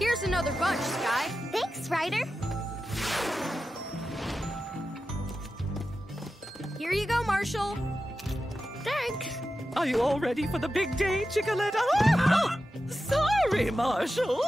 Here's another bunch, Skye. Thanks, Ryder. Here you go, Marshall. Thanks. Are you all ready for the big day, Chickaletta? Sorry, Marshall.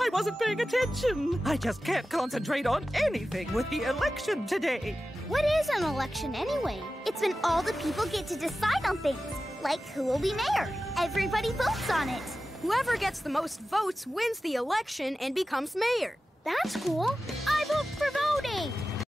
I wasn't paying attention. I just can't concentrate on anything with the election today. What is an election anyway? It's when all the people get to decide on things, like who will be mayor. Everybody votes on it. Whoever gets the most votes wins the election and becomes mayor. That's cool.